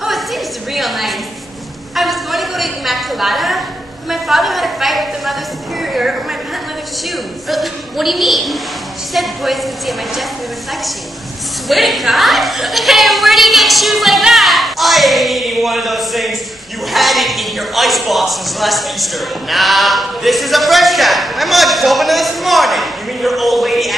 Oh, it seems real nice. I was going to go to Immaculata, but my father had a fight with the mother superior over my patent leather shoes. What do you mean? She said the boys could see it my just reflection. Swear to God? hey, where do you get shoes like that? I ain't eating one of those things. You had it in your icebox since last Easter. Nah, this is a fresh cat.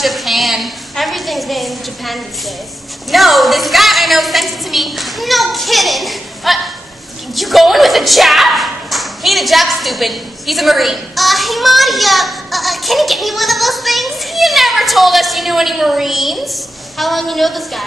Japan. Everything's made in Japan these days. No, this guy I know sent it to me. No kidding. What? You going with a Jap? He ain't a Jap, stupid. He's a Marine. Uh, hey Marty, uh, uh, can you get me one of those things? You never told us you knew any Marines. How long you know this guy?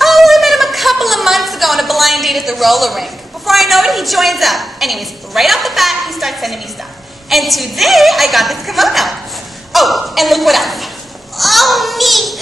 Oh, I met him a couple of months ago on a blind date at the roller rink. Before I know it, he joins up. Anyways, right off the bat, he starts sending me stuff. And today, I got this kimono. Oh, and look what else. Oh, neat.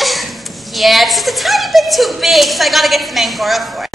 Yeah, it's just a tiny bit too big, so I gotta get some Angora for it.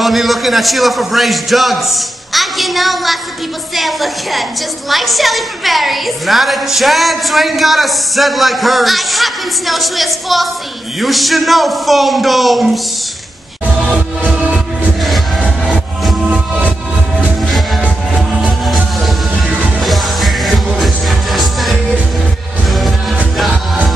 Only looking at Sheila for braised jugs. I you know, lots of people say I look uh, just like Shelley Fabares. Not a chance, you ain't got a set like hers. I happen to know she has falsies. You should know foam domes.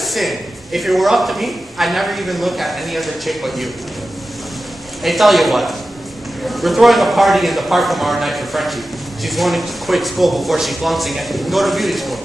Listen, if it were up to me, I'd never even look at any other chick but you. Hey, tell you what, we're throwing a party in the park tomorrow night for Frenchie. She's wanting to quit school before she flunks it and go to beauty school.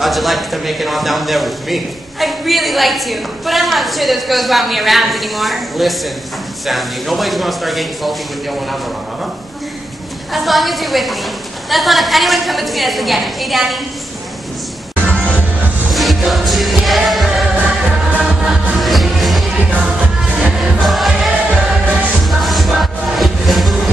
How'd you like to make it on down there with me? I'd really like to, but I'm not sure those girls want me around anymore. Listen, Sandy, nobody's gonna start getting salty with you when I'm around, huh? As long as you're with me. Let's not have anyone come between us again, okay, Danny?